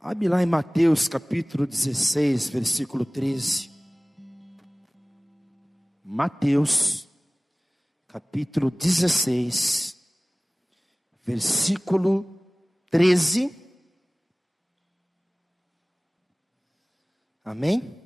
Abre lá em Mateus capítulo 16, versículo 13. Mateus capítulo 16, versículo 13. Amém?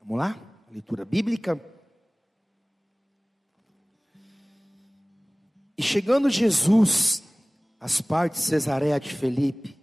Vamos lá? Leitura bíblica. E chegando Jesus às partes de Cesareia de Felipe,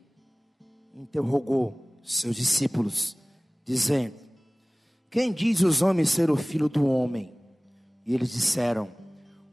interrogou seus discípulos, dizendo: Quem diz os homens ser o filho do homem? E eles disseram: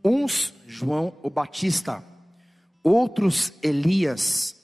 Uns João o Batista, outros Elias,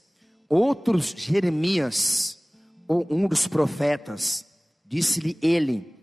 outros Jeremias, ou um dos profetas. Disse-lhe ele: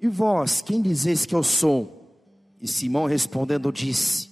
E vós, quem dizeis que eu sou? E Simão respondendo disse: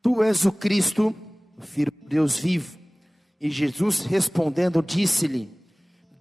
Tu és o Cristo, o Filho de Deus vivo. E Jesus respondendo disse-lhe: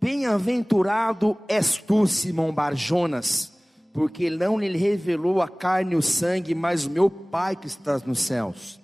Bem-aventurado és tu, Simão Barjonas, porque não lhe revelou a carne e o sangue, mas o meu Pai que estás nos céus.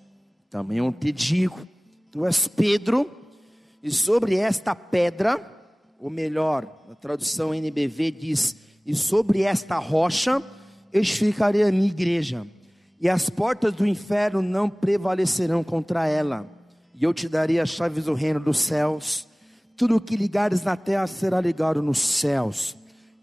Também eu te digo: Tu és Pedro, e sobre esta pedra, ou melhor, a tradução NBV diz: E sobre esta rocha edificarei a minha igreja, e as portas do inferno não prevalecerão contra ela e eu te darei as chaves do reino dos céus. Tudo o que ligares na terra será ligado nos céus.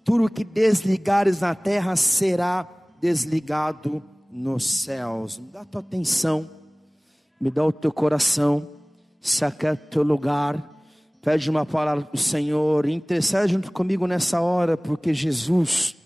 Tudo o que desligares na terra será desligado nos céus. Me dá a tua atenção, me dá o teu coração, se aquele teu lugar. Pede uma palavra para o Senhor, intercede junto comigo nessa hora, porque Jesus,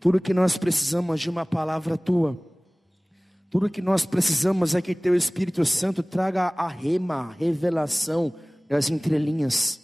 tudo que nós precisamos é de uma palavra tua. Tudo que nós precisamos é que Teu Espírito Santo traga a rema, a revelação das entrelinhas.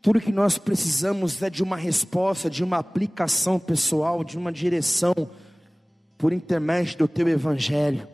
Tudo que nós precisamos é de uma resposta, de uma aplicação pessoal, de uma direção por intermédio do Teu Evangelho.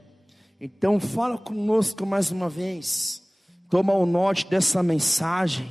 Então, fala conosco mais uma vez. Toma o norte dessa mensagem.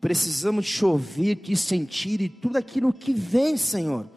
Precisamos te ouvir, te sentir e tudo aquilo que vem, Senhor,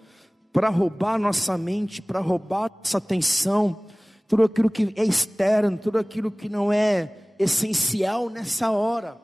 para roubar nossa mente, para roubar nossa atenção tudo aquilo que é externo, tudo aquilo que não é essencial nessa hora,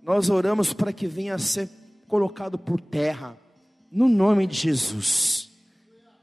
nós oramos para que venha a ser colocado por terra, no nome de Jesus.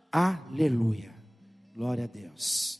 Aleluia. Glória a Deus.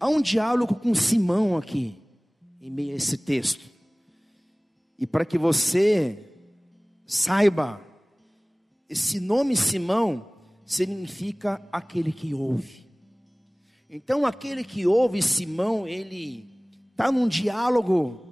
Há um diálogo com Simão aqui, em meio a esse texto. E para que você saiba, esse nome Simão significa aquele que ouve. Então, aquele que ouve, Simão, ele está num diálogo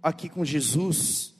aqui com Jesus.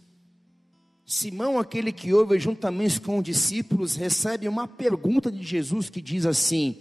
Simão, aquele que ouve juntamente com os discípulos, recebe uma pergunta de Jesus que diz assim: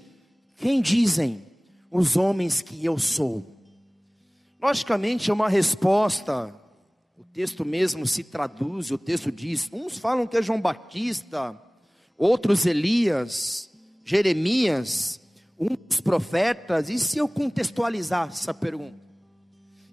Quem dizem os homens que eu sou? Logicamente é uma resposta, o texto mesmo se traduz, o texto diz: uns falam que é João Batista, outros Elias, Jeremias, um dos profetas, e se eu contextualizar essa pergunta?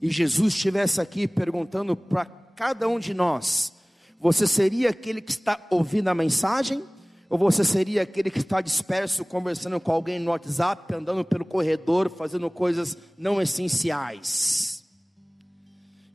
E Jesus estivesse aqui perguntando para cada um de nós: você seria aquele que está ouvindo a mensagem? Ou você seria aquele que está disperso, conversando com alguém no WhatsApp, andando pelo corredor, fazendo coisas não essenciais?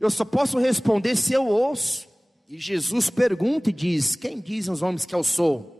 Eu só posso responder se eu ouço. E Jesus pergunta e diz: Quem dizem os homens que eu sou?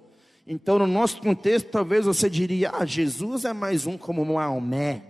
Então, no nosso contexto, talvez você diria: ah, Jesus é mais um como Maomé.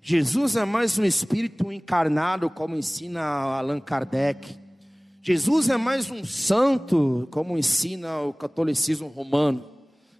Jesus é mais um espírito encarnado, como ensina Allan Kardec. Jesus é mais um santo, como ensina o catolicismo romano.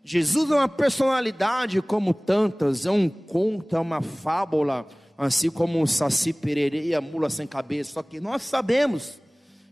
Jesus é uma personalidade como tantas, é um conto, é uma fábula, assim como o Saci Pererê e a mula sem cabeça. Só que nós sabemos,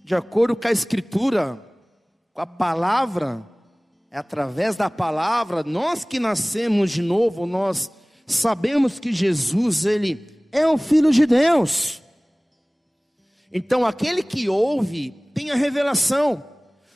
de acordo com a Escritura, com a palavra, é através da palavra, nós que nascemos de novo, nós sabemos que Jesus, ele é o filho de Deus. Então, aquele que ouve tem a revelação,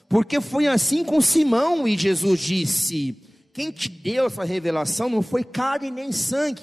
porque foi assim com Simão e Jesus disse: Quem te deu essa revelação não foi carne nem sangue,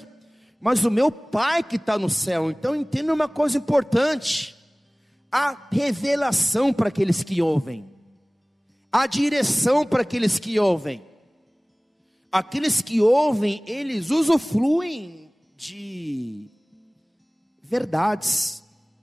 mas o meu Pai que está no céu. Então, entenda uma coisa importante: a revelação para aqueles que ouvem a direção para aqueles que ouvem. Aqueles que ouvem, eles usufruem de verdades,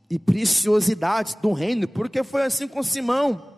e preciosidades do reino, porque foi assim com Simão.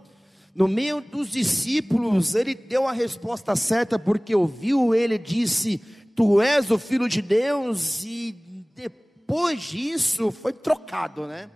No meio dos discípulos, ele deu a resposta certa, porque ouviu ele disse: Tu és o filho de Deus, e depois disso foi trocado, né?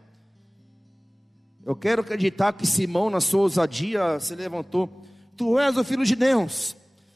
Eu quero acreditar que Simão, na sua ousadia, se levantou: Tu és o filho de Deus,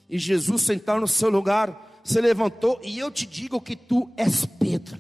e Jesus, sentado no seu lugar, se levantou, e eu te digo que tu és Pedro.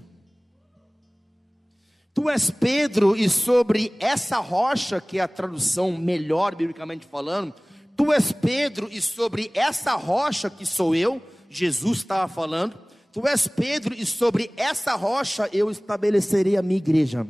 Tu és Pedro, e sobre essa rocha, que é a tradução melhor, biblicamente falando, tu és Pedro, e sobre essa rocha que sou eu, Jesus estava falando, tu és Pedro, e sobre essa rocha eu estabelecerei a minha igreja,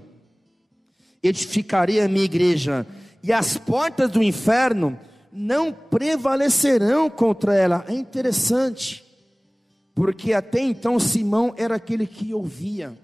edificarei a minha igreja, e as portas do inferno não prevalecerão contra ela. É interessante, porque até então Simão era aquele que ouvia,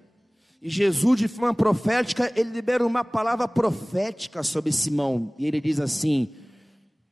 e Jesus, de forma profética, ele libera uma palavra profética sobre Simão. E ele diz assim: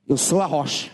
Eu sou a rocha,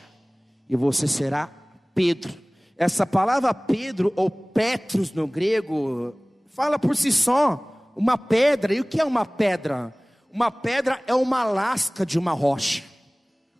e você será Pedro. Essa palavra Pedro, ou Petros no grego, fala por si só, uma pedra. E o que é uma pedra? Uma pedra é uma lasca de uma rocha.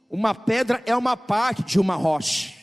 Uma pedra é uma parte de uma rocha.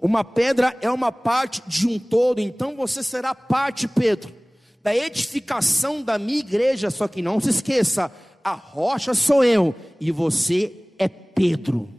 Uma pedra é uma parte de um todo. Então você será parte, Pedro da edificação da minha igreja. Só que não se esqueça: a rocha sou eu e você é Pedro.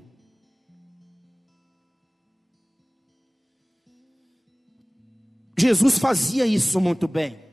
Jesus fazia isso muito bem.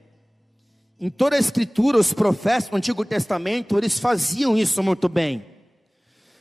Em toda a escritura, os profetas do Antigo Testamento, eles faziam isso muito bem.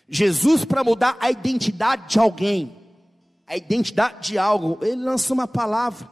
Jesus, para mudar a identidade de alguém, a identidade de algo, ele lançou uma palavra.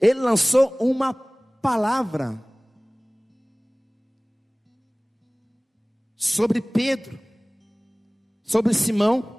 Ele lançou uma palavra sobre Pedro, sobre Simão.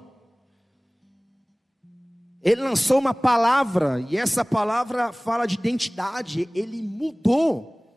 Ele lançou uma palavra, e essa palavra fala de identidade. Ele mudou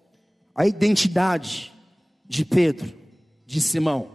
a identidade de Pedro, de Simão,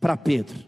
para Pedro.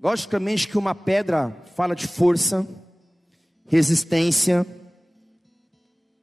Logicamente que uma pedra fala de força, resistência,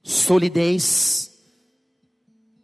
solidez.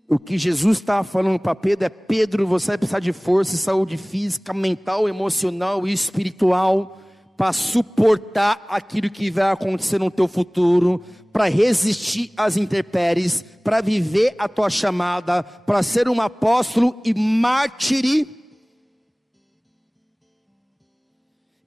O que Jesus estava falando para Pedro é: Pedro, você vai precisar de força saúde física, mental, emocional e espiritual para suportar aquilo que vai acontecer no teu futuro, para resistir às intempéries, para viver a tua chamada, para ser um apóstolo e mártire.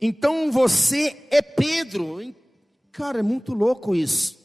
Então você é Pedro, Cara, é muito louco isso.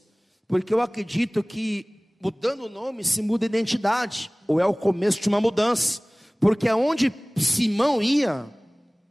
Porque eu acredito que mudando o nome se muda a identidade, ou é o começo de uma mudança. Porque aonde Simão ia,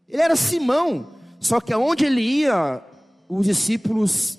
ele era Simão, só que aonde ele ia, os discípulos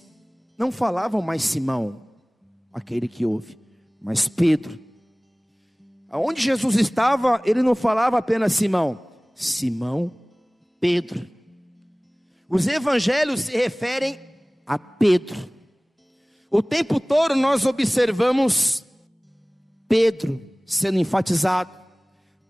não falavam mais Simão, aquele que ouve, mas Pedro. Aonde Jesus estava, ele não falava apenas Simão, Simão, Pedro. Os evangelhos se referem a Pedro. O tempo todo nós observamos Pedro sendo enfatizado.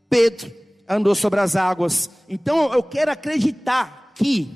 Pedro andou sobre as águas. Então eu quero acreditar que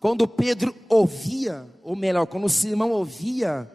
quando Pedro ouvia, ou melhor, quando Simão ouvia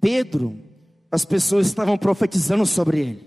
Pedro, as pessoas estavam profetizando sobre ele.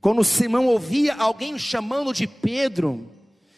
Quando Simão ouvia alguém chamando de Pedro,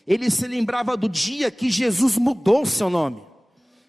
ele se lembrava do dia que Jesus mudou o seu nome.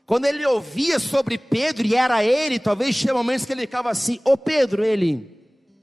Quando ele ouvia sobre Pedro, e era ele, talvez tinha momentos que ele ficava assim: Ô Pedro, ele,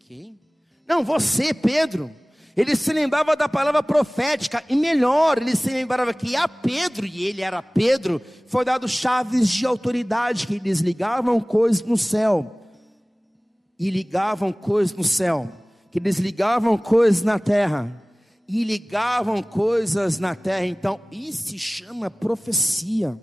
quem? Não, você, Pedro. Ele se lembrava da palavra profética, e melhor, ele se lembrava que a Pedro, e ele era Pedro, foi dado chaves de autoridade que eles ligavam coisas no céu, e ligavam coisas no céu, que eles ligavam coisas na terra e ligavam coisas na terra. Então, isso se chama profecia.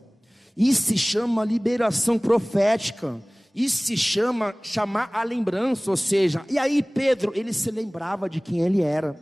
Isso se chama liberação profética. Isso se chama chamar a lembrança, ou seja, e aí Pedro, ele se lembrava de quem ele era.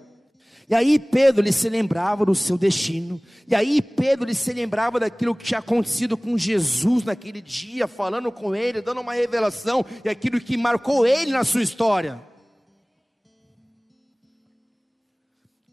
E aí Pedro, ele se lembrava do seu destino. E aí Pedro, ele se lembrava daquilo que tinha acontecido com Jesus naquele dia, falando com ele, dando uma revelação e aquilo que marcou ele na sua história.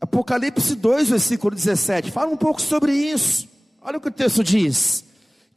Apocalipse 2, versículo 17, fala um pouco sobre isso. Olha o que o texto diz: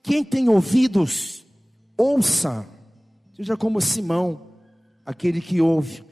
Quem tem ouvidos, ouça Seja como Simão, aquele que ouve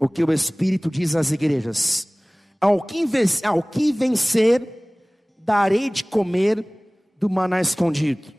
o que o Espírito diz às igrejas. Ao que vencer, ao que vencer darei de comer do maná escondido,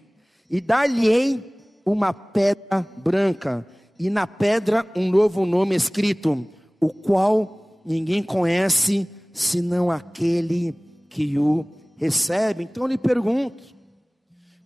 e dar-lhe-ei uma pedra branca, e na pedra um novo nome escrito, o qual ninguém conhece senão aquele que o recebe. Então eu lhe pergunto: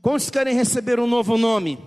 quantos querem receber um novo nome?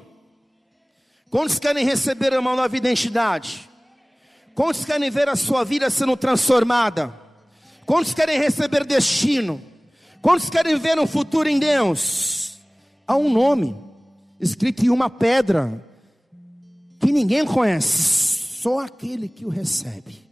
Quantos querem receber uma nova identidade? Quantos querem ver a sua vida sendo transformada? Quantos querem receber destino? Quantos querem ver um futuro em Deus? Há um nome escrito em uma pedra que ninguém conhece, só aquele que o recebe.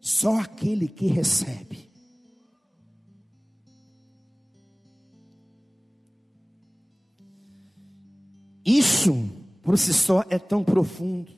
Só aquele que recebe. Isso, por si só, é tão profundo,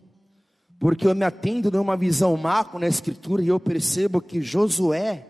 porque eu me atendo numa visão macro na Escritura e eu percebo que Josué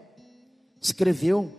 escreveu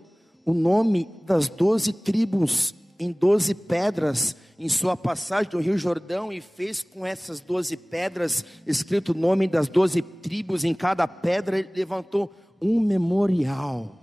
o nome das doze tribos em doze pedras em sua passagem do Rio Jordão e fez com essas doze pedras, escrito o nome das doze tribos em cada pedra, ele levantou um memorial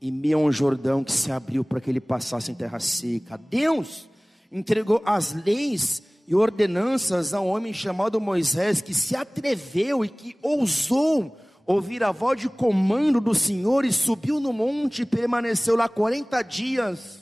em meio a um Jordão que se abriu para que ele passasse em terra seca. Deus entregou as leis e ordenanças a um homem chamado Moisés que se atreveu e que ousou ouvir a voz de comando do Senhor e subiu no monte e permaneceu lá 40 dias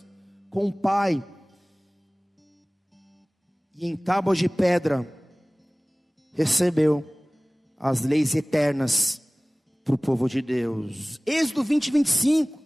com o Pai. E em tábuas de pedra recebeu as leis eternas para o povo de Deus. Êxodo 20, 25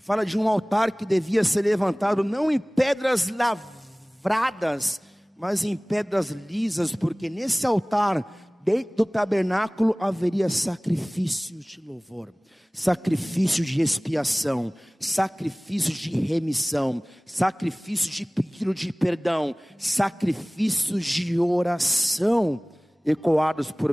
fala de um altar que devia ser levantado não em pedras lavradas, mas em pedras lisas, porque nesse altar, dentro do tabernáculo, haveria sacrifícios de louvor, sacrifício de expiação, sacrifício de remissão, sacrifício de pedido de perdão, sacrifícios de oração, ecoados por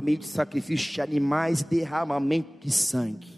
meio de sacrifício de animais, derramamento de sangue.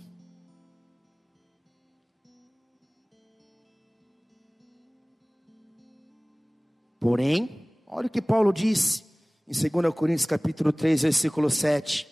Porém, olha o que Paulo disse em 2 Coríntios capítulo 3, versículo 7.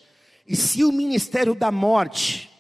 E se o ministério da morte,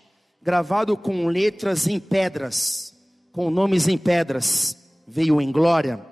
gravado com letras em pedras, com nomes em pedras, veio em glória,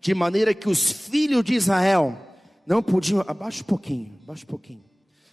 de maneira que os filhos de Israel não podiam, abaixa um pouquinho, abaixa um pouquinho,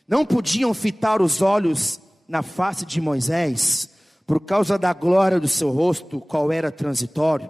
não podiam fitar os olhos na face de Moisés, por causa da glória do seu rosto, qual era transitório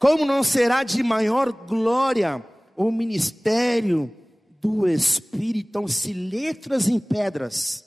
como não será de maior glória o ministério do Espírito? Então, se letras em pedras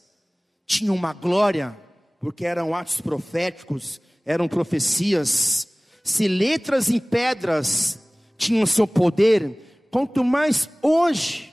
tinham uma glória, porque eram atos proféticos, eram profecias, se letras em pedras tinham seu poder, quanto mais hoje,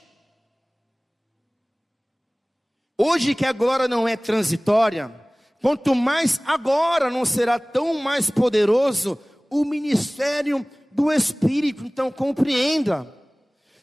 hoje que a glória não é transitória, quanto mais agora não será tão mais poderoso o ministério do Espírito. Então compreenda: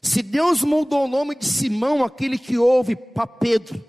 se Deus mudou o nome de Simão, aquele que ouve, para Pedro,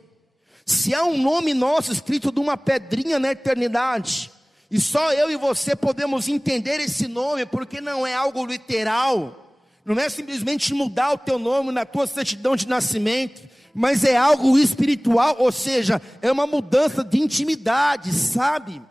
se há um nome nosso escrito de uma pedrinha na eternidade, e só eu e você podemos entender esse nome, porque não é algo literal, não é simplesmente mudar o teu nome na tua certidão de nascimento, mas é algo espiritual, ou seja, é uma mudança de intimidade, sabe?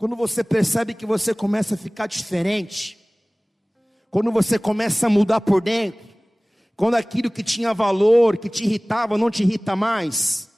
Quando você percebe que você começa a ficar diferente, quando você começa a mudar por dentro, quando aquilo que tinha valor, que te irritava, não te irrita mais.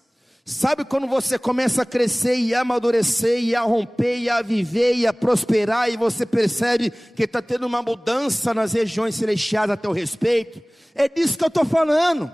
Sabe quando você começa a crescer e a amadurecer, e a romper, e a viver, e a prosperar, e você percebe que está tendo uma mudança nas regiões celestiais a teu respeito? É disso que eu estou falando,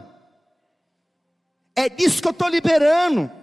é disso que eu estou liberando.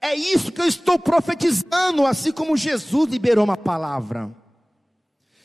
É isso que eu estou profetizando, assim como Jesus liberou uma palavra.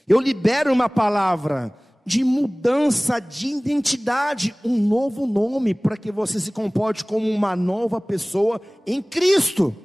Eu libero uma palavra de mudança de identidade, um novo nome, para que você se comporte como uma nova pessoa em Cristo.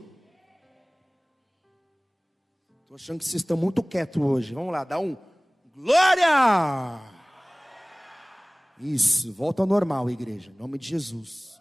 Estou achando que vocês estão muito quietos hoje. Vamos lá, dá um glória! Isso, volta ao normal, igreja, em nome de Jesus.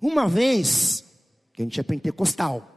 Uma vez, que a gente é pentecostal,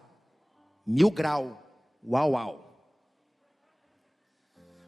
mil grau, uau, uau.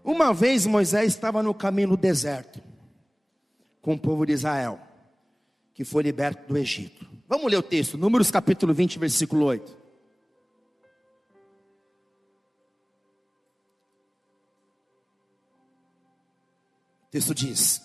Uma vez Moisés estava no caminho do deserto, com o povo de Israel, que foi liberto do Egito. Vamos ler o texto, Números capítulo 20, versículo 8. O texto diz: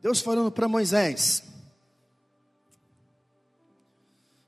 Deus falando para Moisés: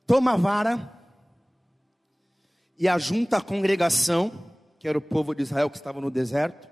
Toma a vara e ajunta a congregação, que era o povo de Israel que estava no deserto,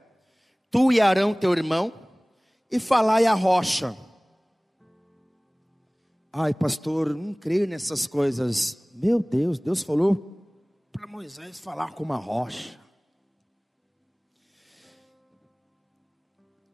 tu e Arão, teu irmão, e falai a rocha. Ai, pastor, não creio nessas coisas. Meu Deus, Deus falou para Moisés falar com uma rocha.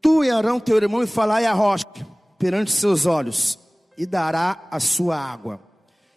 Tu e Arão, teu irmão, e falai a rocha perante seus olhos, e dará a sua água,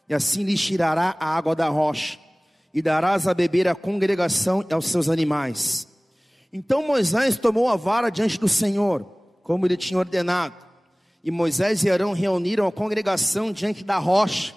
e assim lhe tirará a água da rocha, e darás a beber à congregação e aos seus animais. Então Moisés tomou a vara diante do Senhor, como ele tinha ordenado. E Moisés e Arão reuniram a congregação diante da rocha.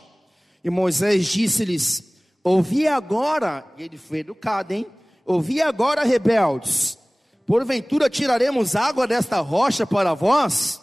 E Moisés disse-lhes: Ouvi agora, e ele foi educado, hein? Ouvi agora, rebeldes, porventura tiraremos água desta rocha para vós?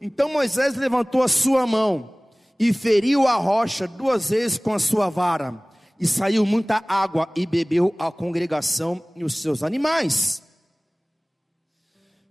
Então Moisés levantou a sua mão e feriu a rocha duas vezes com a sua vara, e saiu muita água e bebeu a congregação e os seus animais.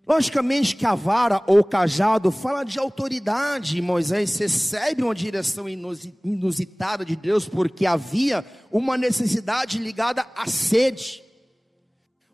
Logicamente que a vara ou cajado fala de autoridade, Moisés recebe uma direção inusitada de Deus, porque havia uma necessidade ligada à sede.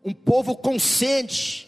Um povo com sede,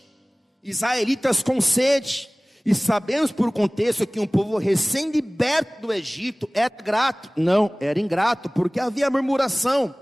israelitas com sede, e sabemos por contexto que um povo recém-liberto do Egito era grato. Não, era ingrato, porque havia murmuração,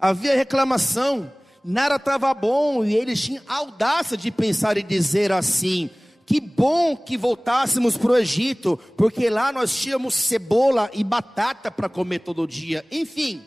havia reclamação, nada estava bom, e eles tinham audácia de pensar e dizer assim: que bom que voltássemos para o Egito, porque lá nós tínhamos cebola e batata para comer todo dia. Enfim,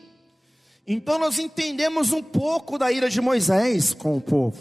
então nós entendemos um pouco da ira de Moisés com o povo.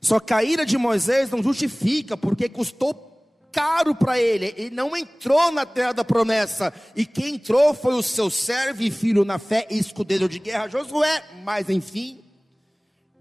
Só que a ira de Moisés não justifica, porque custou caro para ele. Ele não entrou na terra da promessa. E quem entrou foi o seu servo e filho na fé escudeiro de guerra, Josué. Mas enfim,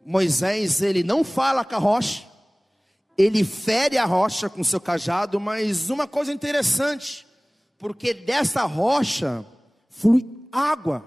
Moisés, ele não fala com a rocha. Ele fere a rocha com seu cajado, mas uma coisa interessante, porque dessa rocha flui água.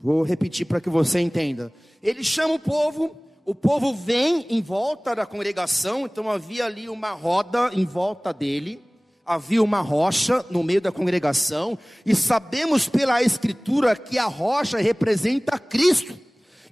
Vou repetir para que você entenda. Ele chama o povo o povo vem em volta da congregação, então havia ali uma roda em volta dele, havia uma rocha no meio da congregação, e sabemos pela Escritura que a rocha representa Cristo,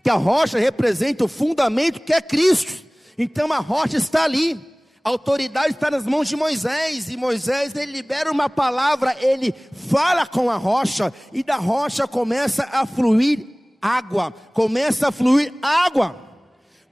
que a rocha representa o fundamento que é Cristo, então a rocha está ali, a autoridade está nas mãos de Moisés, e Moisés ele libera uma palavra, ele fala com a rocha, e da rocha começa a fluir água, começa a fluir água.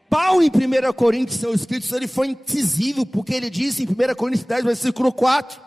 Paulo, em 1 Coríntios, seu escrito, ele foi incisivo, porque ele disse em 1 Coríntios 10, versículo 4: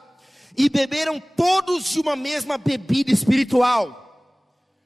E beberam todos de uma mesma bebida espiritual.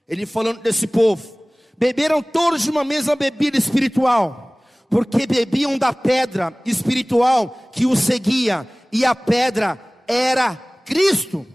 Ele falando desse povo, beberam todos de uma mesma bebida espiritual, porque bebiam da pedra espiritual que os seguia, e a pedra era Cristo.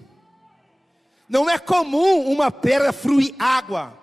Não é comum uma pedra fluir água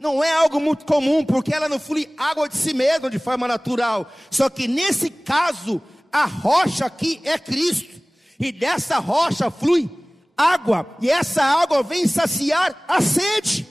não é algo muito comum, porque ela não flui água de si mesma de forma natural. Só que nesse caso, a rocha aqui é Cristo, e dessa rocha flui água, e essa água vem saciar a sede.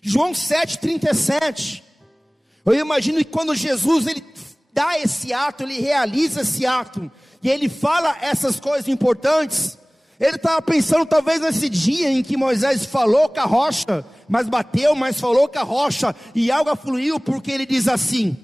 João 7,37. Eu imagino que quando Jesus ele dá esse ato, ele realiza esse ato, e ele fala essas coisas importantes. Ele estava pensando talvez nesse dia em que Moisés falou com a rocha, mas bateu, mas falou com a rocha, e algo fluiu, porque ele diz assim,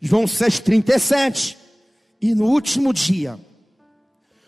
João 7,37, e no último dia,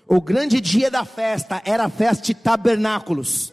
o grande dia da festa era a festa de tabernáculos.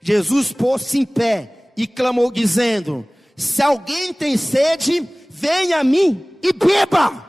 Jesus pôs-se em pé e clamou, dizendo: Se alguém tem sede, venha a mim e beba.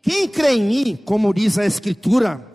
Quem crê em mim, como diz a Escritura,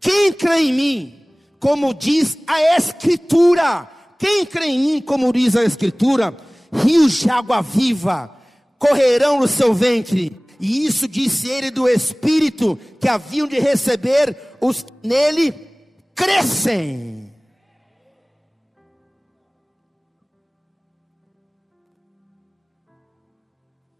quem crê em mim, como diz a Escritura, quem crê em mim, como diz a Escritura, rios de água viva correrão no seu ventre. E isso disse ele do Espírito que haviam de receber os que nele crescem.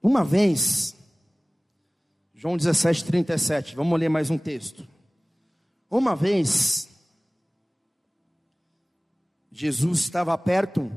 Uma vez, João 17, 37, vamos ler mais um texto. Uma vez, Jesus estava perto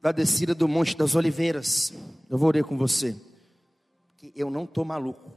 da descida do Monte das Oliveiras. Eu vou ler com você, que eu não estou maluco.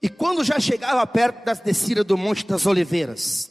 E quando já chegava perto da descida do Monte das Oliveiras,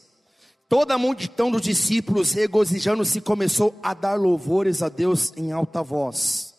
toda a multidão dos discípulos, regozijando-se, começou a dar louvores a Deus em alta voz,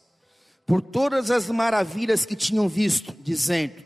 por todas as maravilhas que tinham visto, dizendo: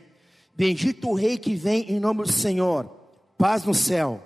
Bendito o Rei que vem em nome do Senhor, paz no céu,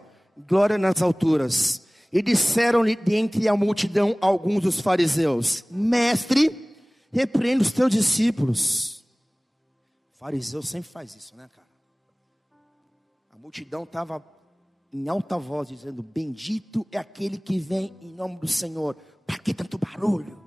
glória nas alturas. E disseram-lhe dentre a multidão alguns dos fariseus: Mestre, repreenda os teus discípulos. O fariseu sempre faz isso, né, cara? A multidão estava em alta voz dizendo: Bendito é aquele que vem em nome do Senhor. Para que tanto barulho?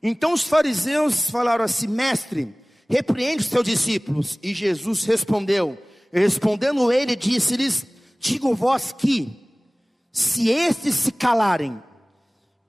Então os fariseus falaram assim: Mestre, repreende os teus discípulos. E Jesus respondeu: Respondendo ele, disse-lhes: digo vós que, se estes se calarem,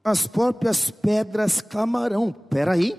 as próprias pedras clamarão. Peraí.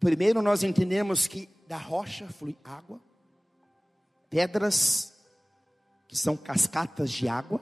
Primeiro nós entendemos que da rocha flui água, pedras que são cascatas de água,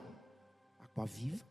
água viva.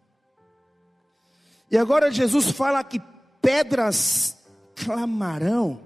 E agora Jesus fala que pedras clamarão.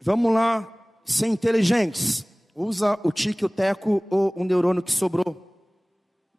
Vamos lá, ser inteligentes. Usa o tique, o teco ou o neurônio que sobrou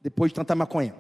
depois de tanta maconha.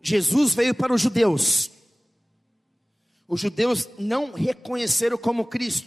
Jesus veio para os judeus. Os judeus não reconheceram como Cristo.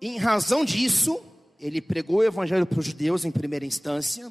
Em razão disso, ele pregou o evangelho para os judeus em primeira instância,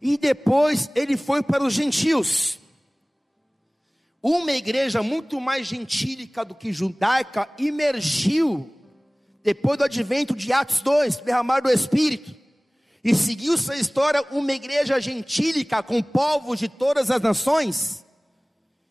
e depois ele foi para os gentios. Uma igreja muito mais gentílica do que judaica emergiu depois do advento de Atos 2, derramar do Espírito. E seguiu sua história uma igreja gentílica com povos de todas as nações.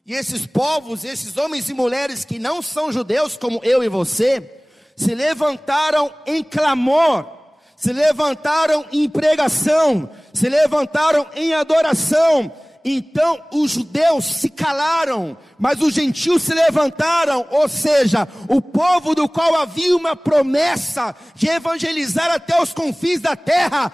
E esses povos, esses homens e mulheres que não são judeus, como eu e você, se levantaram em clamor, se levantaram em pregação, se levantaram em adoração, então os judeus se calaram, mas os gentios se levantaram, ou seja, o povo do qual havia uma promessa de evangelizar até os confins da terra,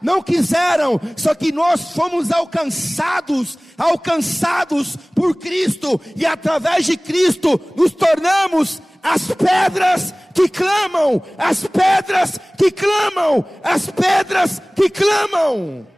não quiseram, só que nós fomos alcançados, alcançados por Cristo, e através de Cristo nos tornamos as pedras que clamam, as pedras que clamam, as pedras que clamam.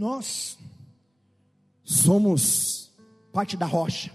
Nós somos parte da rocha,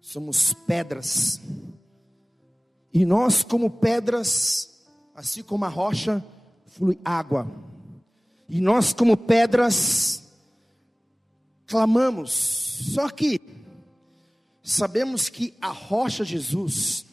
somos pedras, e nós, como pedras, assim como a rocha, flui água, e nós, como pedras, clamamos, só que sabemos que a rocha Jesus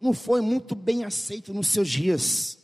não foi muito bem aceita nos seus dias.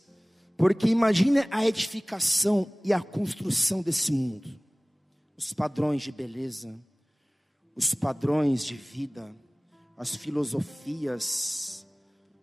Porque imagine a edificação e a construção desse mundo. Os padrões de beleza, os padrões de vida, as filosofias,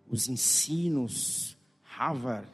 os ensinos, Harvard,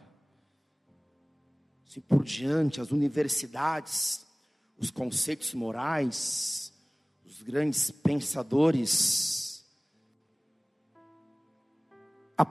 assim por diante, as universidades, os conceitos morais, os grandes pensadores. A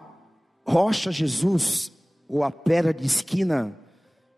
rocha Jesus ou a pedra de esquina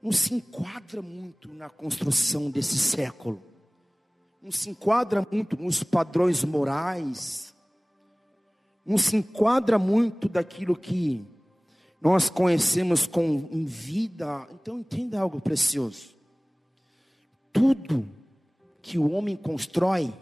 não se enquadra muito na construção desse século, não se enquadra muito nos padrões morais, não se enquadra muito daquilo que nós conhecemos com em vida. Então entenda algo precioso. Tudo que o homem constrói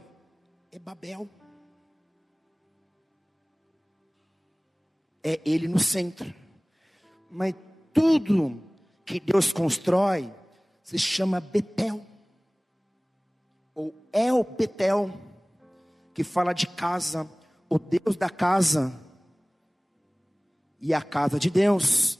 é Babel. É ele no centro mas tudo que Deus constrói se chama Betel, ou El Betel, que fala de casa, o Deus da casa e a casa de Deus.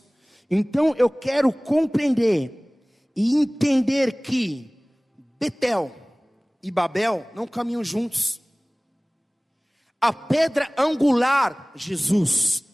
Então eu quero compreender e entender que Betel e Babel não caminham juntos. A pedra angular, Jesus.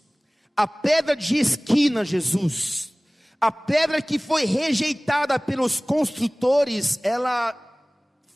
A pedra de esquina, Jesus. A pedra que foi rejeitada pelos construtores, ela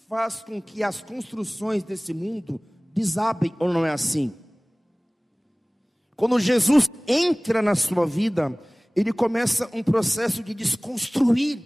faz com que as construções desse mundo desabem, ou não é assim? Quando Jesus entra na sua vida, ele começa um processo de desconstruir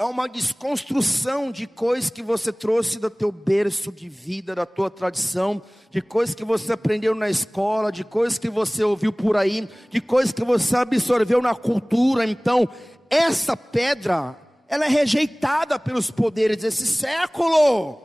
é uma desconstrução de coisas que você trouxe do teu berço de vida, da tua tradição, de coisas que você aprendeu na escola, de coisas que você ouviu por aí, de coisas que você absorveu na cultura. Então, essa pedra, ela é rejeitada pelos poderes desse século.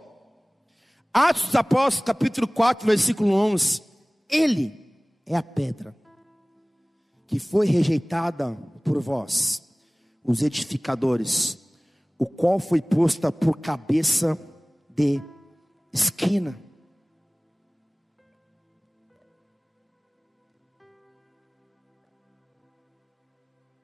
Atos dos Apóstolos, capítulo 4, versículo 11. Ele é a pedra que foi rejeitada por vós, os edificadores o qual foi posta por cabeça de esquina.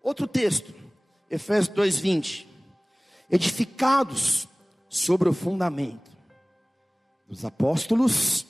Outro texto, Efésios 2:20. Edificados sobre o fundamento dos apóstolos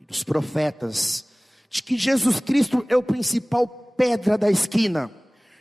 e dos profetas, de que Jesus Cristo é o principal pedra da esquina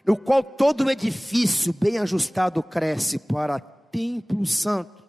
no qual todo o edifício bem ajustado cresce para templo santo,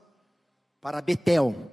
para Betel.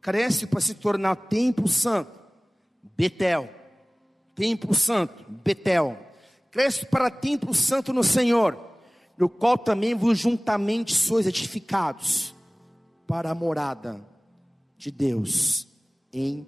Cresce para se tornar templo santo, Betel. Templo santo, Betel. Cresce para templo santo no Senhor, no qual também vos juntamente sois edificados para a morada de Deus em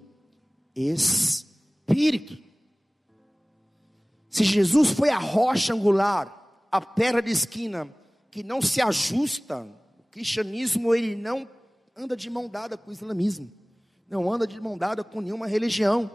espírito. Se Jesus foi a rocha angular, a pedra de esquina, que não se ajusta, o cristianismo ele não anda de mão dada com o islamismo, não anda de mão dada com nenhuma religião.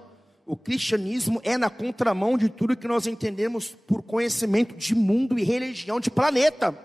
O cristianismo é na contramão de tudo que nós entendemos por conhecimento de mundo e religião de planeta.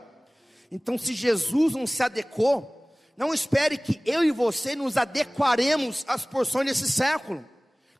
Então, se Jesus não se adequou, não espere que eu e você nos adequaremos às porções desse século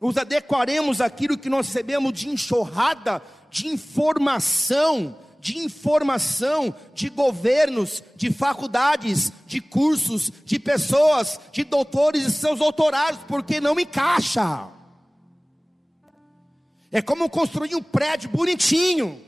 nos adequaremos àquilo que nós recebemos de enxurrada, de informação, de informação de governos, de faculdades, de cursos, de pessoas, de doutores e seus doutorados, porque não encaixa. É como construir um prédio bonitinho.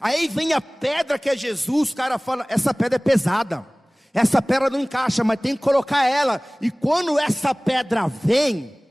Aí vem a pedra que é Jesus, o cara fala: essa pedra é pesada, essa pedra não encaixa, mas tem que colocar ela. E quando essa pedra vem,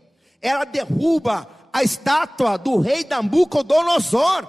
ela derruba a estátua do rei Nabucodonosor.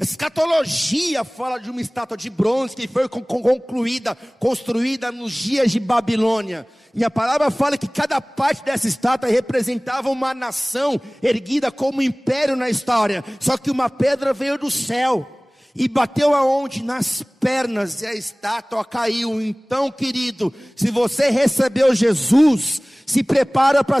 Escatologia fala de uma estátua de bronze que foi concluída, construída nos dias de Babilônia. E a palavra fala que cada parte dessa estátua representava uma nação erguida como império na história. Só que uma pedra veio do céu e bateu aonde? Nas pernas, e a estátua caiu. Então, querido, se você recebeu Jesus, se prepara para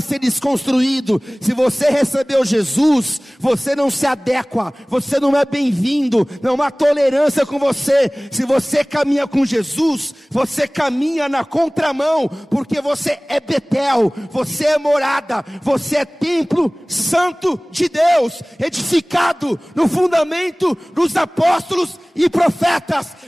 ser desconstruído. Se você recebeu Jesus, você não se adequa, você não é bem-vindo, não há tolerância com você. Se você caminha com Jesus, você caminha na contramão, porque você é Betel, você é morada, você é templo santo de Deus, edificado no fundamento dos apóstolos e profetas,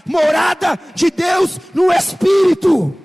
morada de Deus no Espírito.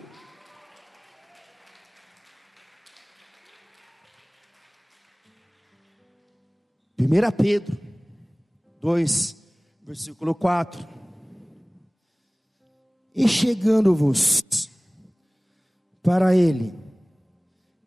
1 Pedro 2, versículo 4. E chegando-vos para ele,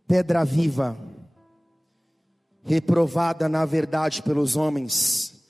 pedra viva, reprovada na verdade pelos homens,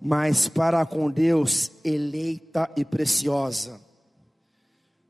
mas para com Deus eleita e preciosa.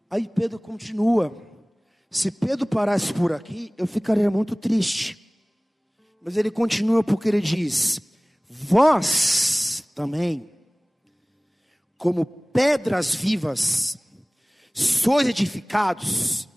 Aí Pedro continua. Se Pedro parasse por aqui, eu ficaria muito triste. Mas ele continua porque ele diz: Vós também, como pedras vivas, sois edificados,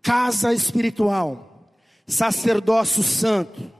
casa espiritual, sacerdócio santo,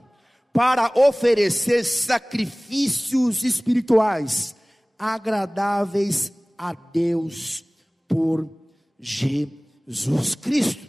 para oferecer sacrifícios espirituais agradáveis a Deus por Jesus Cristo.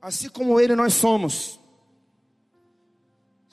Assim como Ele, nós somos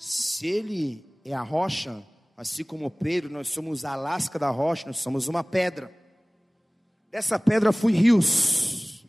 se ele é a rocha, assim como Pedro, nós somos a lasca da rocha, nós somos uma pedra. Essa pedra flui rios.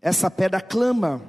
Essa pedra clama.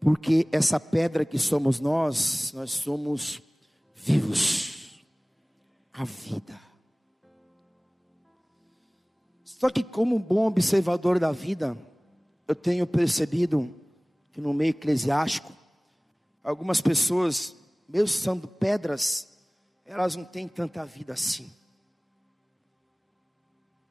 Porque essa pedra que somos nós, nós somos vivos. A vida. Só que, como bom observador da vida, eu tenho percebido que no meio eclesiástico, algumas pessoas, mesmo sendo pedras, elas não têm tanta vida assim.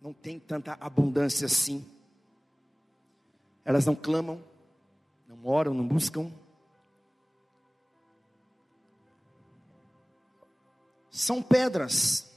Não tem tanta abundância assim. Elas não clamam, não oram, não buscam. São pedras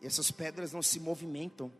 E essas pedras não se movimentam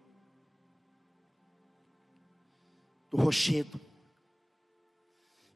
do rochedo.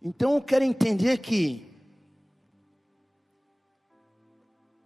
Então eu quero entender que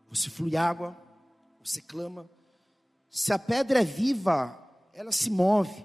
você flui água, você clama. Se a pedra é viva, ela se move.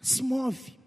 Se move.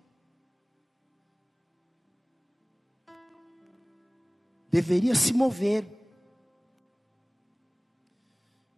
Deveria se mover.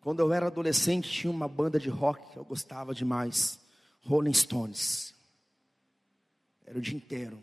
Quando eu era adolescente, tinha uma banda de rock que eu gostava demais, Rolling Stones. Era o dia inteiro.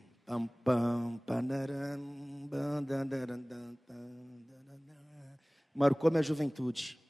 Marcou minha juventude.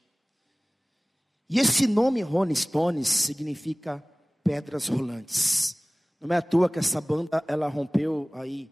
E esse nome Rolling Stones significa pedras rolantes. Não é à toa que essa banda ela rompeu aí.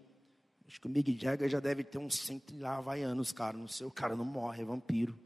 Acho que o Mick Jagger já deve ter uns cento lá vai anos, cara. Não sei, o cara não morre, é vampiro.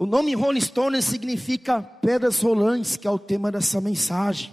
O nome Rolling Stone significa pedras rolantes, que é o tema dessa mensagem.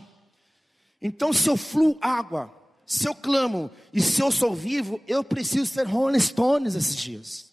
Então, se eu fluo água, se eu clamo e se eu sou vivo, eu preciso ser Rolling Stones esses dias.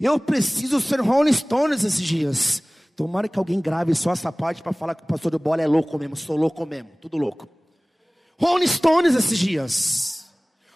Eu preciso ser Rolling Stones esses dias. Tomara que alguém grave só essa parte para falar que o pastor do bola é louco mesmo, sou louco mesmo, tudo louco. Rolling Stones esses dias.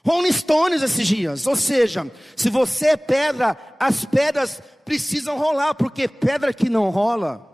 Rolling Stones esses dias. Ou seja, se você é pedra, as pedras precisam rolar, porque pedra que não rola,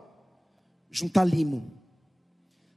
junta limo.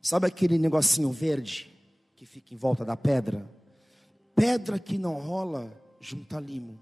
Sabe aquele negocinho verde que fica em volta da pedra? Pedra que não rola, junta limo,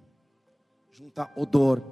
junta odor,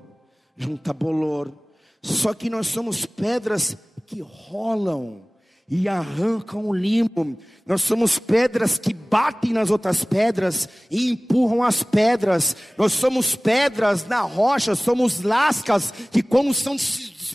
junta bolor. Só que nós somos pedras que rolam e arrancam o limo. Nós somos pedras que batem nas outras pedras e empurram as pedras. Nós somos pedras na rocha, somos lascas que, como são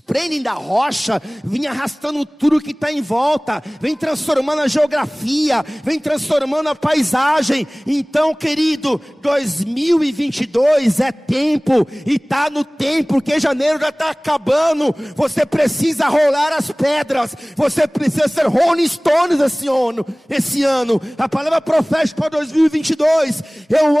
prendem da rocha, vem arrastando tudo que está em volta, vem transformando a geografia, vem transformando a paisagem. Então, querido, 2022 é tempo, e está no tempo, porque janeiro já está acabando. Você precisa rolar as pedras, você precisa ser Rolling Stones esse ano. Esse ano. A palavra profética para 2022 é o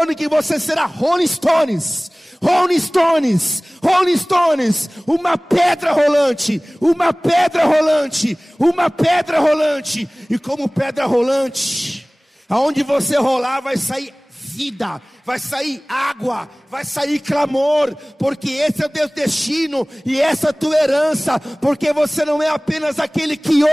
ano que você será Rolling Stones. Rolling Stones, Rolling Stones, uma pedra rolante, uma pedra rolante, uma pedra rolante, e como pedra rolante, aonde você rolar vai sair vida, vai sair água, vai sair clamor, porque esse é o teu destino e essa é a tua herança, porque você não é apenas aquele que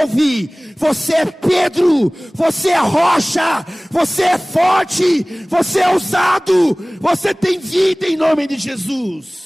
ouve, você é Pedro, você é rocha, você é forte, você é ousado, você tem vida em nome de Jesus.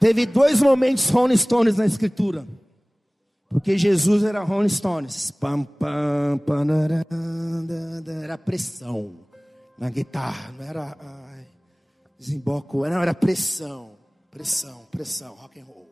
Teve dois momentos Rolling Stones na escritura. Porque Jesus era Rolling Stones. Pam, pam, era pressão na guitarra, não era ai, desemboco, não era pressão, pressão, pressão, rock and roll,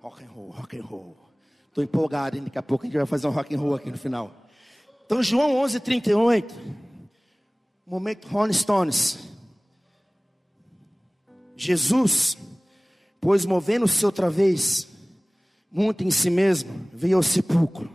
rock and roll, rock and roll. Estou empolgado, hein? daqui a pouco a gente vai fazer um rock and roll aqui no final. Então João 11:38, momento Rolling Stones. Jesus, pois movendo-se outra vez, muito em si mesmo, veio ao sepulcro.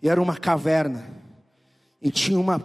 E era uma caverna. E tinha uma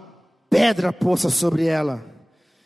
pedra posta sobre ela.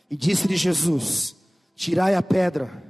E disse-lhe Jesus: Tirai a pedra.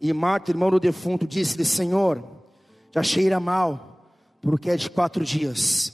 E Marta, irmão do defunto, disse-lhe: Senhor, já cheira mal, porque é de quatro dias.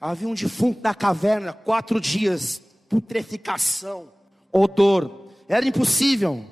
Havia um defunto na caverna, quatro dias, putreficação, odor, era impossível.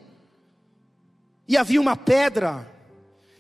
E havia uma pedra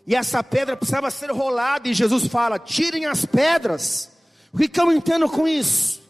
e essa pedra precisava ser rolada, e Jesus fala: tirem as pedras, O que, que eu entendo com isso?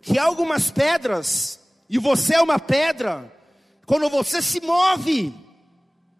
Que algumas pedras, e você é uma pedra, quando você se move,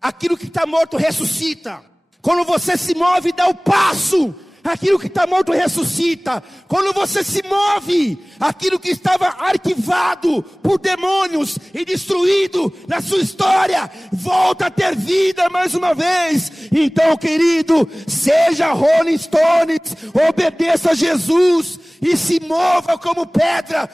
aquilo que está morto ressuscita. Quando você se move, dá o passo, aquilo que está morto ressuscita. Quando você se move, aquilo que estava arquivado por demônios e destruído na sua história, volta a ter vida mais uma vez. Então, querido, seja Rolling Stones, obedeça a Jesus e se mova como pedra,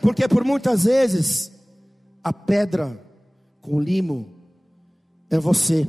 porque por muitas vezes a pedra com limo é você.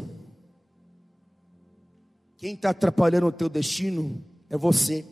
Quem está atrapalhando o teu destino é você.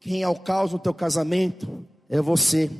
Quem é o caos no teu casamento é você.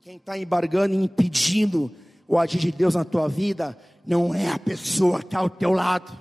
Quem está embargando e impedindo o agir de Deus na tua vida não é a pessoa que está ao teu lado,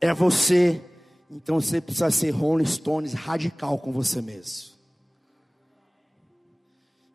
é você. Então você precisa ser Rolling Stones radical com você mesmo.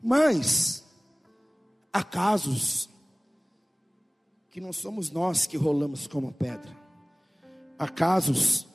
Mas há casos que não somos nós que rolamos como pedra. Há casos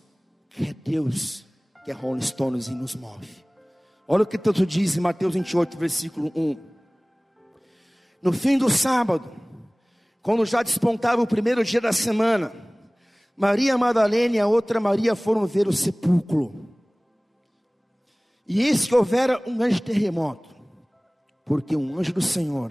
é Deus que é Rolling Stones e nos move. Olha o que tanto diz em Mateus 28, versículo 1. No fim do sábado, quando já despontava o primeiro dia da semana, Maria Madalena e a outra Maria foram ver o sepulcro. E eis que houvera um grande terremoto, porque um anjo do Senhor,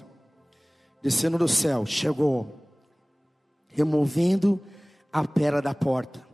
descendo do céu, chegou, removendo a pedra da porta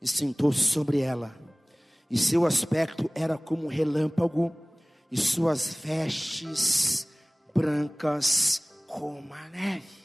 e sentou-se sobre ela. E seu aspecto era como um relâmpago, e suas vestes brancas como a neve.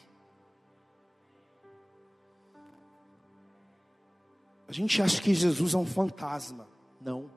A gente acha que Jesus é um fantasma. Não.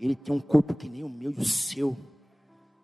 Ele tem um corpo que nem o meu e o seu.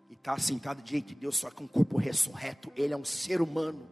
E está sentado direito de Deus, só que um corpo ressurreto. Ele é um ser humano,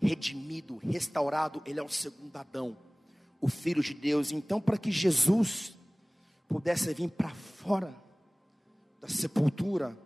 redimido, restaurado. Ele é o segundo Adão o Filho de Deus. Então, para que Jesus pudesse vir para fora da sepultura,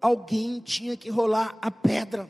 alguém tinha que rolar a pedra.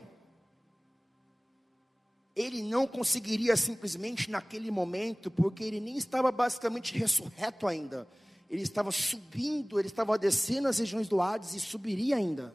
Ele não conseguiria simplesmente naquele momento, porque ele nem estava basicamente ressurreto ainda. Ele estava subindo, ele estava descendo as regiões do Hades e subiria ainda.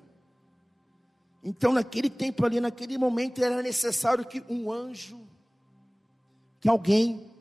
Então, naquele tempo ali, naquele momento, era necessário que um anjo, que alguém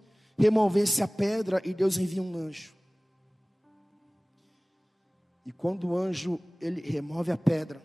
removesse a pedra e Deus envia um anjo. E quando o anjo ele remove a pedra,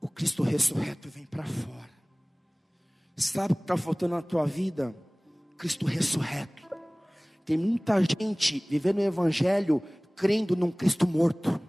o Cristo ressurreto vem para fora. Sabe o que está faltando na tua vida? Cristo ressurreto. Tem muita gente vivendo o Evangelho crendo num Cristo morto.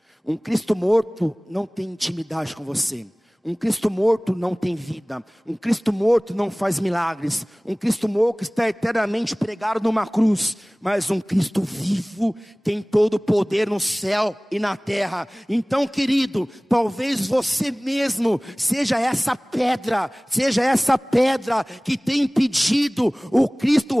Um Cristo morto não tem intimidade com você. Um Cristo morto não tem vida. Um Cristo morto não faz milagres. Um Cristo morto está eternamente pregado numa cruz. Mas um Cristo vivo tem todo o poder no céu e na terra. Então, querido, talvez você mesmo seja essa pedra, seja essa pedra que tem impedido o Cristo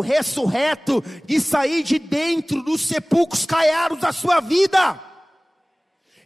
ressurreto de sair de dentro dos sepulcros caiados da sua vida.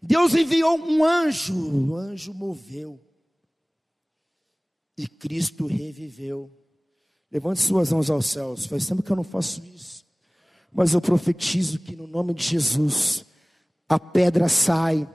Deus enviou um anjo, o anjo moveu e Cristo reviveu. Levante suas mãos aos céus. Faz tempo que eu não faço isso. Mas eu profetizo que no nome de Jesus, a pedra sai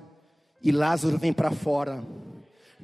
e Lázaro vem para fora.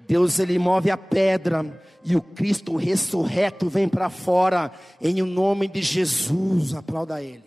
Deus ele move a pedra e o Cristo ressurreto vem para fora em o nome de Jesus. Aplauda ele.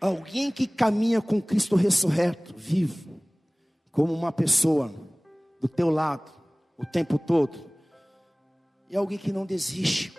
Alguém que caminha com Cristo ressurreto, vivo, como uma pessoa do teu lado o tempo todo, e alguém que não desiste.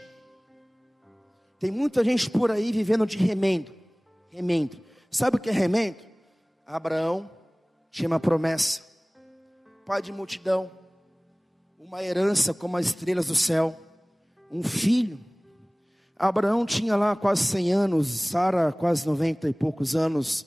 Tem muita gente por aí vivendo de remendo, remendo. Sabe o que é remendo? Abraão tinha uma promessa, pai de multidão, uma herança como as estrelas do céu, um filho Abraão tinha lá quase 100 anos, Sara quase 90 e poucos anos.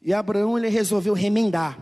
E Abraão ele resolveu remendar,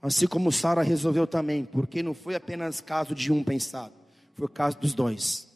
assim como Sara resolveu também, porque não foi apenas caso de um pensado, foi o caso dos dois.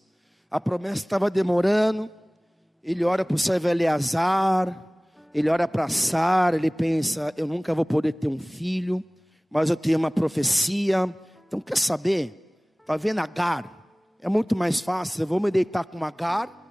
A promessa estava demorando, ele olha para o servo Eleazar, ele olha para Sara, ele pensa: eu nunca vou poder ter um filho, mas eu tenho uma profecia. Então, quer saber? Está vendo Agar? é muito mais fácil. Eu vou me deitar com Agar,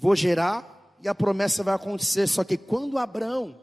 vou gerar e a promessa vai acontecer. Só que quando Abraão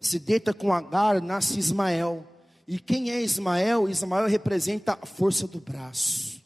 se deita com Agar, nasce Ismael. E quem é Ismael? Ismael representa a força do braço.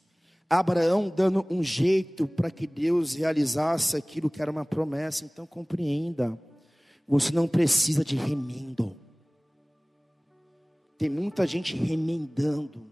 Abraão dando um jeito para que Deus realizasse aquilo que era uma promessa. Então compreenda, você não precisa de remendo. Tem muita gente remendando.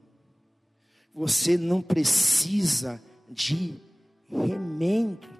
Você não precisa de remendo.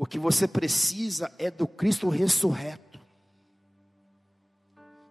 O que você precisa é do Cristo ressurreto.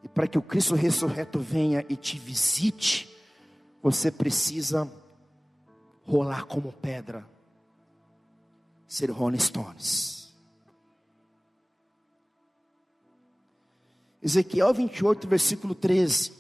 E para que o Cristo ressurreto venha e te visite, você precisa rolar como pedra, ser Rolling Stones. Ezequiel 28, versículo 13.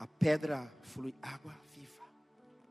A pedra flui água viva,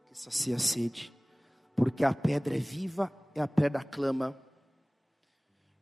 que sacia a sede, porque a pedra é viva e a pedra clama.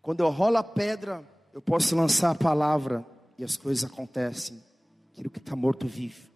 Quando eu rolo a pedra, eu posso lançar a palavra e as coisas acontecem. Aquilo que está morto vive.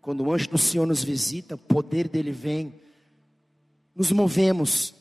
Quando o anjo do Senhor nos visita, o poder dele vem, nos movemos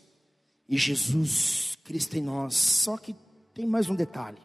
e Jesus Cristo em nós. Só que tem mais um detalhe.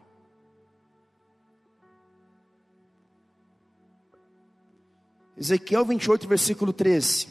Ezequiel 28, versículo 13.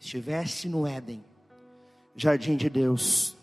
Estiveste no Éden, jardim de Deus,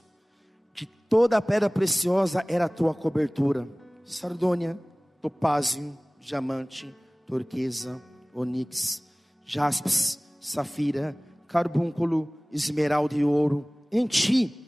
de toda a pedra preciosa era a tua cobertura: sardônia, topázio, diamante, turquesa, onix, jaspis, safira, carbúnculo, esmeralda e ouro. Em ti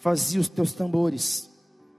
fazia os teus tambores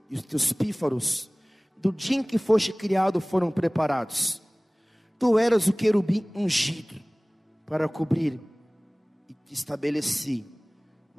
e os teus pífaros. Do dia em que foste criado foram preparados. Tu eras o querubim ungido para cobrir e te estabeleci.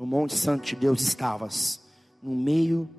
No monte santo de Deus estavas, no meio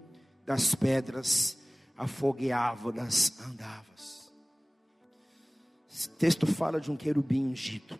das pedras afogueavas andavas. Esse texto fala de um querubim ungido.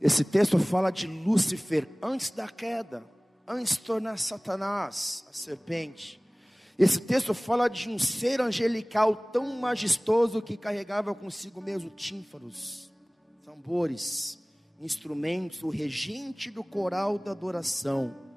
Esse texto fala de Lúcifer antes da queda, antes de tornar Satanás a serpente. Esse texto fala de um ser angelical tão majestoso que carregava consigo mesmo tímpanos, tambores, instrumentos, o regente do coral da adoração.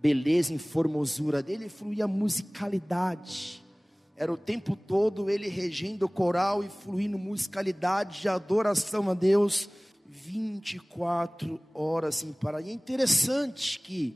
Beleza e formosura dele fluía musicalidade era o tempo todo ele regendo o coral e fluindo musicalidade de adoração a Deus 24 horas sem parar. E é interessante que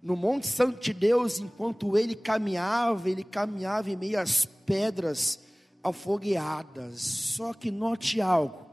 no Monte Santo de Deus, enquanto ele caminhava, ele caminhava em meio às pedras afogueadas. Só que note algo.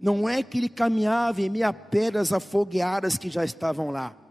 Não é que ele caminhava em meio a pedras afogueadas que já estavam lá.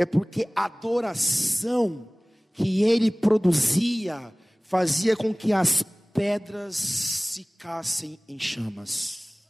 É porque a adoração que ele produzia fazia com que as pedras ficassem em chamas.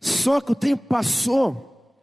Só que o tempo passou,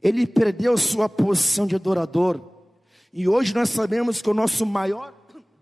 ele perdeu sua posição de adorador, e hoje nós sabemos que o nosso maior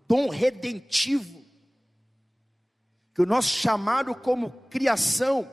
dom redentivo, que o nosso chamado como criação,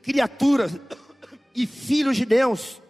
criatura e filhos de Deus,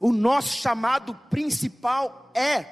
o nosso chamado principal é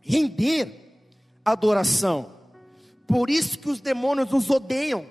render adoração. Por isso que os demônios nos odeiam,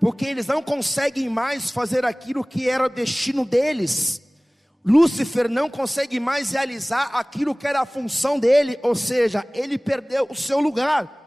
porque eles não conseguem mais fazer aquilo que era o destino deles. Lúcifer não consegue mais realizar aquilo que era a função dele, ou seja, ele perdeu o seu lugar.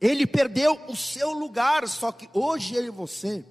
Ele perdeu o seu lugar, só que hoje ele e você,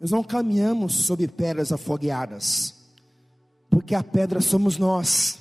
nós não caminhamos sobre pedras afogueadas, porque a pedra somos nós.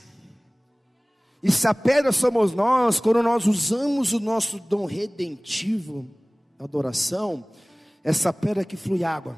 E se a pedra somos nós, quando nós usamos o nosso dom redentivo, adoração, essa pedra que flui água,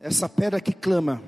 essa pedra que clama,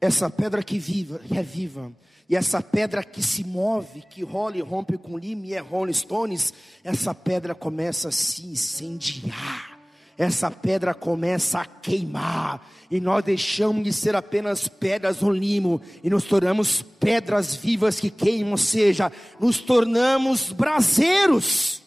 essa pedra que viva, que é viva, e essa pedra que se move, que rola e rompe com lime e é Rolling Stones, essa pedra começa a se incendiar essa pedra começa a queimar, e nós deixamos de ser apenas pedras no limo, e nos tornamos pedras vivas que queimam, ou seja, nos tornamos braseiros.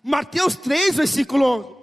Mateus 3, versículo 11.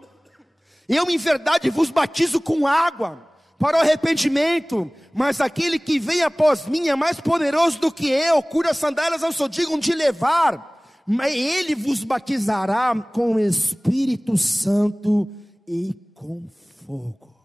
Eu em verdade vos batizo com água para o arrependimento, mas aquele que vem após mim é mais poderoso do que eu, cujas sandálias não sou digno de levar, mas ele vos batizará com o Espírito Santo e com fogo.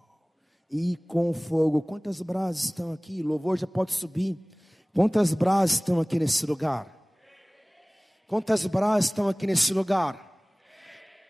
E com fogo. Quantas brasas estão aqui? Louvor já pode subir. Quantas brasas estão aqui nesse lugar? Quantas brasas estão aqui nesse lugar?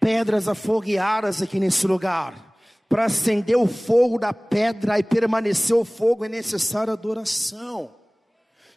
Pedras afogueadas aqui nesse lugar. Para acender o fogo da pedra e permanecer o fogo é necessário adoração.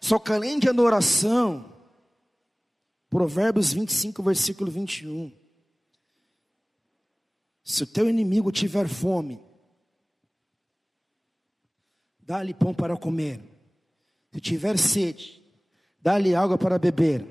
Só que além de adoração, Provérbios 25, versículo 21. Se o teu inimigo tiver fome, dá-lhe pão para comer. Se tiver sede, dá-lhe água para beber,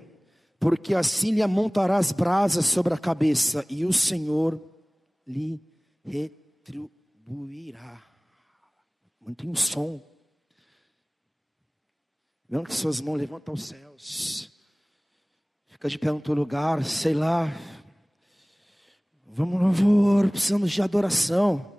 porque assim lhe amontará as brasas sobre a cabeça, e o Senhor lhe retribuirá. Mantém um som. Não que suas mãos levantam aos céus. Fica de pé no teu lugar, sei lá. Vamos louvor, precisamos de adoração.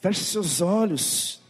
Feche seus olhos.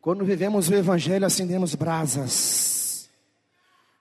Quando vivemos o Evangelho, acendemos brasas.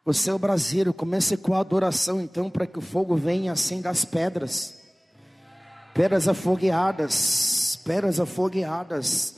Você é o braseiro, comece com a adoração então, para que o fogo venha e acenda as pedras. Pedras afogueadas, pedras afogueadas,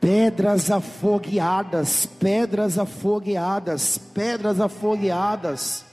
pedras afogueadas, pedras afogueadas, pedras afogueadas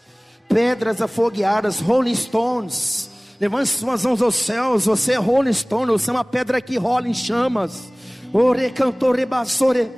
pedras afogueadas, Rolling Stones. Levante suas mãos aos céus. Você é Rolling Stone, você é uma pedra que rola em chamas. Ore canto rebassore.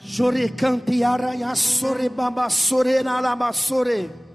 Jore canti araiassore babassore nalabassore.